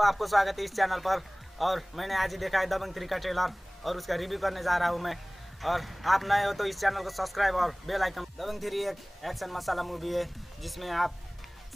आपको स्वागत है इस चैनल पर। और मैंने आज ही देखा है दबंग थ्री का ट्रेलर और उसका रिव्यू करने जा रहा हूँ मैं। और आप नए हो तो इस चैनल को सब्सक्राइब और बेल आइकन दबंग थ्री एक एक्शन मसाला मूवी है, जिसमें आप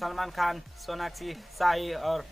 सलमान खान, सोनाक्षी, शाही और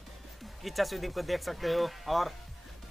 किच्चा सुदीप को देख सकते हो। और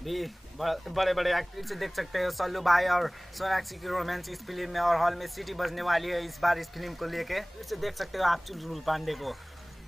भी बड़े बड़े एक्टर से देख सकते हो। सल्लू भाई और सोनाक्षी की रोमांस इस फ़िल्म में और हॉल में सिटी बजने वाली है इस बार इस फ़िल्म को लेके। फिर से देख सकते हो आप चुलबुल पांडे को।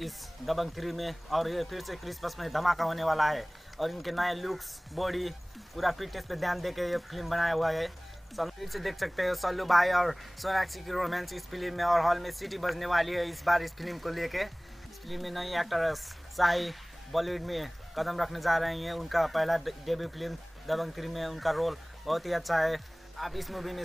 इस दबंग थ्री में और ये फिर से क्रिसमस में धमाका होने वाला है। और इनके नए लुक्स बॉडी पूरा फिटनेस पे ध्यान देके ये फ़िल्म बनाया हुआ है। सब फिर से देख सकते हो सल्लू भाई और सोनाक्षी की रोमांस इस फ़िल्म में और हॉल में सिटी बजने वाली है इस बार इस फ़िल्म को लेके। इस फ़िल्म में नई एक्टर शाही बॉलीवुड में कदम रखने जा रही हैं। उनका पहला डेब्यू फ़िल्म दबंग थ्री में उनका रोल बहुत ही अच्छा है। आप इस मूवी में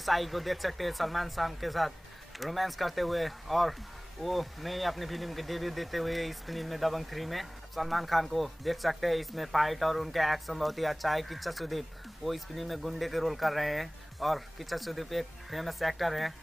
शाही को देख सकते हैं, सलमान खान के साथ रोमांस करते हुए और वो नई अपनी फ़िल्म के डेब्यू देते हुए इस फ़िल्म में दबंग थ्री में। सलमान खान को देख सकते हैं इसमें फाइट और उनका एक्शन बहुत ही अच्छा है। किच्चा सुदीप, वो इस फ़िल्म में गुंडे के रोल कर रहे हैं और किच्चा सुदीप एक फ़ेमस एक्टर हैं।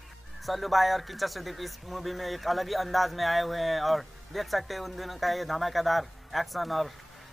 सल्लू भाई और किच्चा सुदीप इस मूवी में एक अलग ही अंदाज में आए हुए हैं और देख सकते हैं उन दिनों का ये धमाकेदार एक्शन और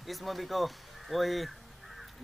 इस मूवी को वही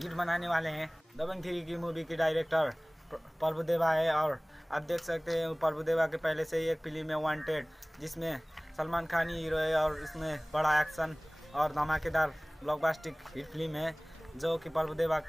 हिट बनाने वाले हैं। दबंग थ्री की मूवी की डायरेक्टर प्रभुदेवा है और आप देख सकते हैं प्रभुदेवा के पहले से ही एक फ़िल्म है वांटेड जिसमें सलमान खान ही हीरो है और इसमें बड़ा एक्शन और धमाकेदार ब्लॉकबास्टिक फ़िल्म है, जो कि प्रभुदेवा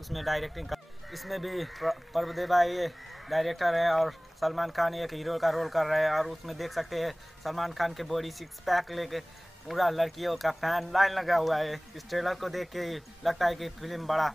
उसमें डायरेक्टिंग कर इसमें भी प्रभुदेवा ये डायरेक्टर है और सलमान खान एक हीरो का रोल कर रहे हैं और उसमें देख सकते हैं, सलमान खान के बॉडी सिक्स पैक लेके पूरा लड़कियों का फ़ैन लाइन लगा हुआ है। इस ट्रेलर को देख के ही लगता है कि फ़िल्म बड़ा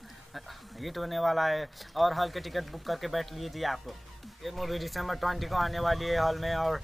हिट होने वाला है और हल्के टिकट बुक करके बैठ लीजिए आप लोग। ये मूवी दिसंबर ट्वेंटी को आने वाली है हॉल में और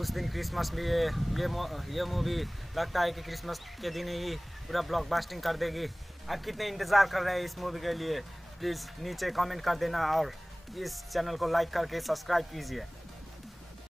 उस दिन क्रिसमस भी है ये ये मूवी लगता है कि क्रिसमस के दिन ही पूरा ब्लॉकबास्टिंग कर देगी। आप कितने इंतज़ार कर रहे हैं इस मूवी के लिए? प्लीज़ नीचे कमेंट कर देना और इस चैनल को लाइक करके सब्सक्राइब कीजिए।